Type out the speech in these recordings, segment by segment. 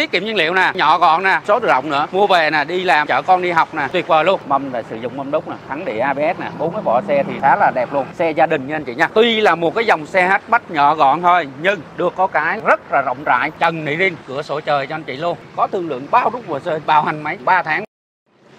tiết kiệm nhiên liệu nè nhỏ gọn nè số rộng nữa. Mua về nè đi làm chở con đi học nè. Tuyệt vời luôn. Mâm là sử dụng mâm đúc nè thắng địa abs nè. Bốn cái vỏ xe thì khá là đẹp luôn. Xe gia đình nha anh chị nha. Tuy là một cái dòng xe hatchback nhỏ gọn thôi nhưng được có cái rất là rộng rãi. Trần nị riêng cửa sổ trời cho anh chị luôn. Có thương lượng bao rút hồ sơ bao hành máy 3 tháng.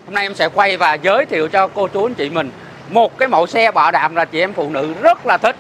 Hôm nay em sẽ quay và giới thiệu cho cô chú anh chị mình một cái mẫu xe bảo đảm là chị em phụ nữ rất là thích.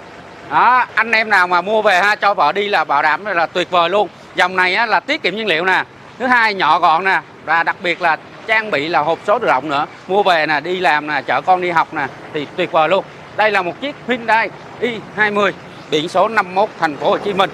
Đó, anh em nào mà mua về ha cho vợ đi là bảo đảm là tuyệt vời luôn dòng này á, là tiết kiệm nhiên liệu nè. Thứ hai nhỏ gọn nè. Và đặc biệt là trang bị là hộp số tự động nữa. Mua về nè đi làm nè chở con đi học nè thì tuyệt vời luôn. Đây là một chiếc Hyundai i20 biển số 51 thành phố Hồ Chí Minh.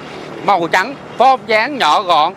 Màu trắng form dáng nhỏ gọn.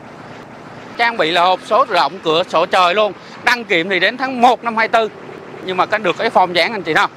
Trang bị là hộp số tự động cửa sổ trời luôn. Đăng kiểm thì đến tháng 1 năm 24 nhưng mà có được cái form dáng anh chị không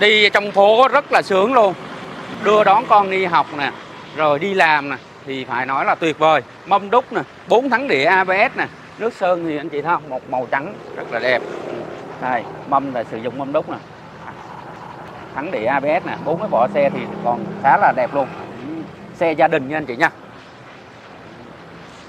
đi trong phố rất là sướng luôn. Đưa đón con đi học nè rồi đi làm nè thì phải nói là tuyệt vời. Mâm đúc nè bốn thắng đĩa ABS nè. Nước sơn thì anh chị thấy không? Một màu trắng rất là đẹp. Đây mâm là sử dụng mâm đúc nè. Thắng đĩa ABS nè. Bốn cái vỏ xe thì còn khá là đẹp luôn. Xe gia đình nha anh chị nha.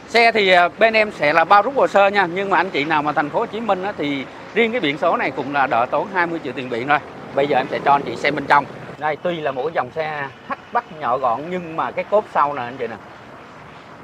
Xe thì à, bên em sẽ là bao rút hồ sơ nha. Nhưng mà anh chị nào mà thành phố Hồ Chí Minh á, thì riêng cái biển số này cũng là đỡ tốn 20 triệu tiền biển thôi bây giờ em sẽ cho anh chị xem bên trong. Đây tuy là một dòng xe bắt nhỏ gọn, nhưng mà cái cốt sau nè anh chị nè,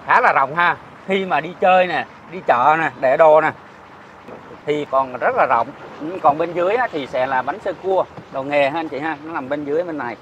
khá là rộng ha. Khi mà đi chơi nè, đi chợ nè để đồ nè, thì còn rất là rộng. Còn bên dưới thì sẽ là bánh sơ cua, đồ nghề ha anh chị ha, nó nằm bên dưới bên này.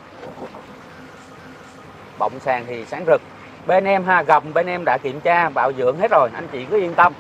Bọng sàn thì sáng rực. Bên em ha, gầm bên em đã kiểm tra, bảo dưỡng hết rồi, anh chị cứ yên tâm.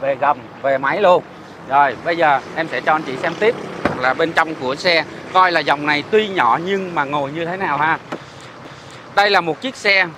Về gầm, về máy luôn. Rồi, bây giờ em sẽ cho anh chị xem tiếp. Là bên trong của xe, coi là dòng này tuy nhỏ nhưng mà ngồi như thế nào ha đây là một chiếc xe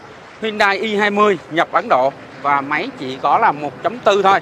Hyundai i20 nhập Ấn Độ và máy chỉ có là 1.4 thôi.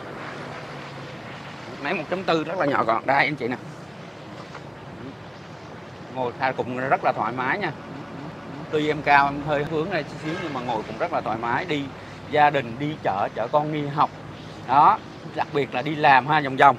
Máy 1.4 rất là nhỏ gọn. Đây, anh chị nè. Ngồi thay cũng rất là thoải mái nha. Tuy em cao, em hơi hướng này chút xíu nhưng mà ngồi cũng rất là thoải mái. Đi gia đình, đi chợ chở con, đi học. Đó, đặc biệt là đi làm ha, vòng vòng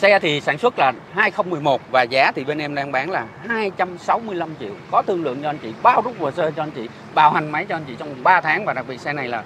xe thì sản xuất là 2011 và giá thì bên em đang bán là 265 triệu. Có thương lượng cho anh chị bao rút hồ sơ cho anh chị bao hành máy cho anh chị trong 3 tháng và đặc biệt xe này là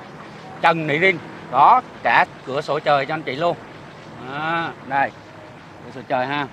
trần nỉ rin có cả cửa sổ trời cho anh chị luôn. À, đây cửa sổ trời ha.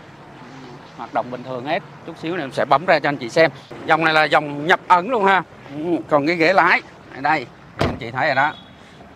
Hoạt động bình thường hết. Chút xíu này em sẽ bấm ra cho anh chị xem. Dòng này là dòng nhập ẩn luôn ha. Ừ, còn cái ghế lái. Đây anh chị thấy rồi đó.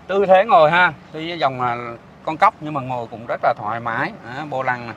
Tư thế ngồi ha. Tuy dòng là con cốc nhưng mà ngồi cũng rất là thoải mái. À, bô lăng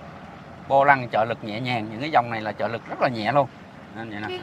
bô vô lăng trợ lực nhẹ nhàng. Những cái dòng này là trợ lực rất là nhẹ luôn. Đó, vậy nè.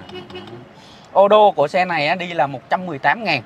ô đô của xe này đi là 118 ngàn.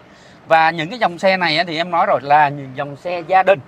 Và những cái dòng xe này thì em nói rồi là những dòng xe gia đình.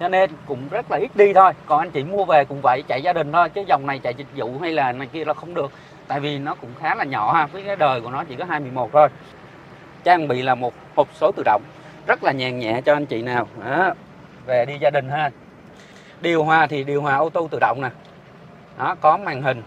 Cho nên cũng rất là ít đi thôi. Còn anh chị mua về cũng vậy chạy gia đình thôi. Chứ dòng này chạy dịch vụ hay là này kia là không được. Tại vì nó cũng khá là nhỏ ha. Với cái đời của nó chỉ có 21 thôi. Trang bị là một hộp số tự động. Rất là nhàn nhẹ cho anh chị nào. Đó về đi gia đình ha. Điều hòa thì điều hòa ô tô tự động nè. Đó có màn hình.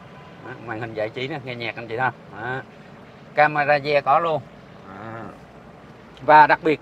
Đó, màn hình giải trí nè nghe nhạc anh chị ha. Đó. camera re có luôn. Và đặc biệt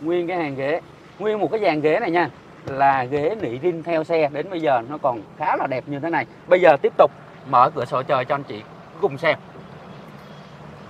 nguyên cái hàng ghế. Nguyên một cái dàn ghế này nha là ghế nỉ rin theo xe. Đến bây giờ nó còn khá là đẹp như thế này. Bây giờ tiếp tục mở cửa sổ trời cho anh chị cùng xem.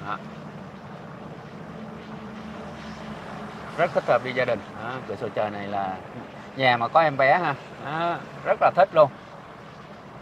Đó. Rất thích hợp đi gia đình. Đó, cửa sổ trời này là nhà mà có em bé ha. Đó, rất là thích luôn.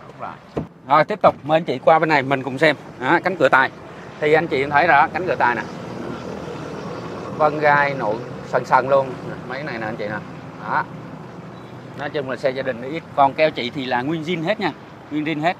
Đúng rồi. rồi tiếp tục mời anh chị qua bên này mình cùng xem. Đó, cánh cửa tài. Thì anh chị thấy rõ cánh cửa tài nè. Vân gai nội sần sần luôn. Mấy này nè anh chị nè. Đó. Nói chung là xe gia đình ít. Còn keo chị thì là nguyên zin hết nha. Nguyên zin hết.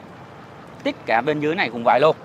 Tất cả bên dưới này cũng vậy luôn.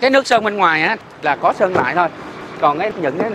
Cái nước sơn bên ngoài á là có sơn lại thôi. Còn cái những cái,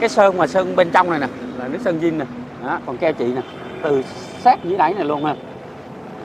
cái sơn mà sơn bên trong này nè là nước sơn zin nè đó còn keo chị nè từ sát dưới đáy này luôn ha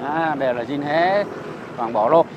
đó, đều là zin hết toàn bộ luôn.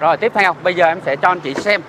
Rồi tiếp theo bây giờ em sẽ cho anh chị xem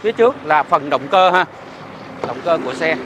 phía trước là phần động cơ ha động cơ của xe.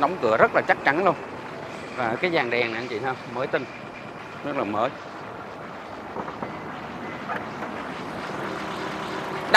Đóng cửa rất là chắc chắn luôn. Và cái dàn đèn này anh chị ha mới tinh rất là mới.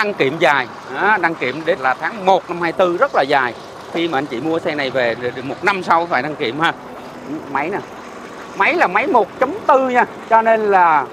Đăng kiểm dài. Đó, đăng kiểm đến là tháng 1 năm 24 rất là dài. Khi mà anh chị mua xe này về được một năm sau phải đăng kiểm ha. Máy nè. Máy là máy 1.4 nha. Cho nên là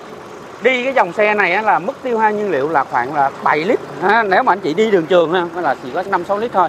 đi cái dòng xe này là mức tiêu hao nhiên liệu là khoảng là 7 lít. Ha. nếu mà anh chị đi đường trường ha là chỉ có 5 6 lít thôi.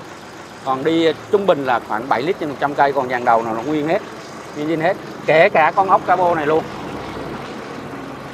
Còn đi trung bình là khoảng 7 lít trên 100 cây còn dàn đầu nào là nguyên hết. Nguyên zin hết. Kể cả con ốc cabo này luôn.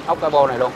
Ốc cabo này luôn.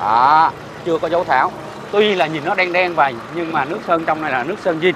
Đó chưa có dấu tháo tuy là nhìn nó đen đen vậy nhưng mà nước sơn trong này là nước sơn zin.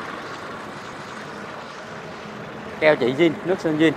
Keo chỉ zin nước sơn zin.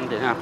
Ừ, chị nào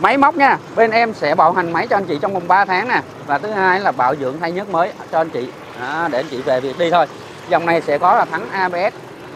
máy móc nha bên em sẽ bảo hành máy cho anh chị trong vòng 3 tháng nè. Và thứ hai là bảo dưỡng thay nhất mới cho anh chị. Đó, để anh chị về việc đi thôi. Dòng này sẽ có là thắng ABS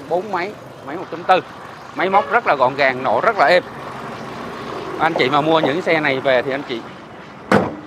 4 máy máy 1.4 máy móc rất là gọn gàng nổ rất là êm. Anh chị mà mua những xe này về thì anh chị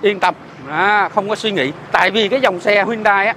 yên tâm à, không có suy nghĩ. Tại vì cái dòng xe Hyundai á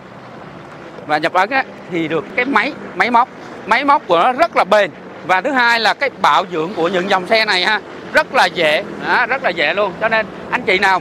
và nhập ấn á thì được cái máy máy móc. Máy móc của nó rất là bền. Và thứ hai là cái bảo dưỡng của những dòng xe này ha rất là dễ. À, rất là dễ luôn. Cho nên anh chị nào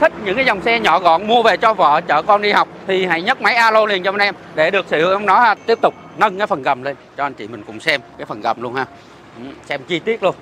thích những cái dòng xe nhỏ gọn mua về cho vợ chở con đi học thì hãy nhấc máy alo liền cho anh em để được sự hướng nó ha. tiếp tục nâng cái phần gầm lên. Cho anh chị mình cùng xem cái phần gầm luôn ha. Ừ, xem chi tiết luôn.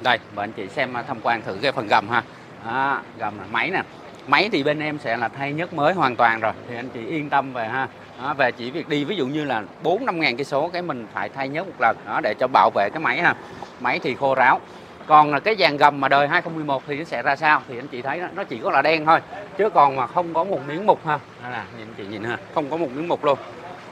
Đây mời anh chị xem à, tham quan thử cái phần gầm ha. À, gầm là máy nè máy thì bên em sẽ là thay nhất mới hoàn toàn rồi. Thì anh chị yên tâm về ha. Đó, về chỉ việc đi ví dụ như là bốn năm ngàn cây số cái mình phải thay nhất một lần đó để cho bảo vệ cái máy ha. Máy thì khô ráo. Còn là cái dàn gầm mà đời 2011 thì nó sẽ ra sao? Thì anh chị thấy đó, nó chỉ có là đen thôi chứ còn mà không có một miếng mục ha. Là nhìn chị nhìn ha không có một miếng mục luôn.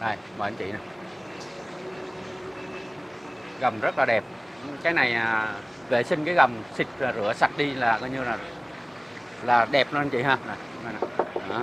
Đây mời anh chị nè. Gầm rất là đẹp. Cái này à, vệ sinh cái gầm xịt rửa sạch đi là coi như là là đẹp luôn anh chị ha. Này, này, Đó.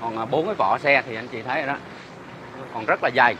còn à, bốn cái vỏ xe thì anh chị thấy rồi đó. Còn rất là dày.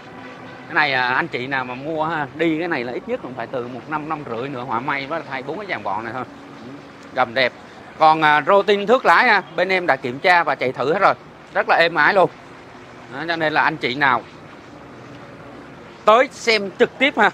Cái này à, anh chị nào mà mua ha đi cái này là ít nhất cũng phải từ một năm năm rưỡi nữa họa may với thay bốn cái dàn vỏ này thôi. Gầm đẹp. Còn à, rô tin thước lái ha bên em đã kiểm tra và chạy thử hết rồi. Rất là êm ái luôn. Đó, cho nên là anh chị nào tới xem trực tiếp ha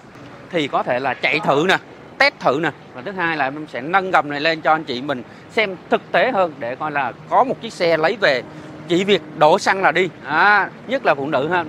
thì có thể là chạy thử nè test thử nè. Và thứ hai là em sẽ nâng gầm này lên cho anh chị mình xem thực tế hơn để coi là có một chiếc xe lấy về. Chỉ việc đổ xăng là đi. À, nhất là phụ nữ ha.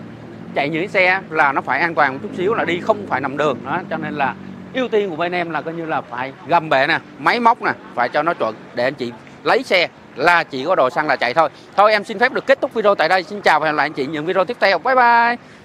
Chạy những xe là nó phải an toàn một chút xíu là đi không phải nằm đường. Đó cho nên là ưu tiên của bên em là coi như là phải gầm bệ nè máy móc nè phải cho nó chuẩn để anh chị lấy xe là chỉ có đồ xăng là chạy thôi. Thôi em xin phép được kết thúc video tại đây. Xin chào và hẹn lại anh chị những video tiếp theo. Bye bye!